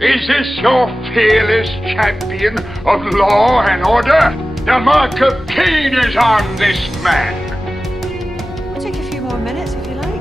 Is this your fearless champion of law and order? The mark of Cain is on this man. We'll take a few more minutes if you like.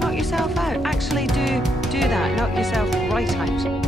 Knock yourself out. Actually, do do that. Knock yourself right out.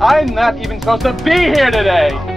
I'm not even supposed to be here today.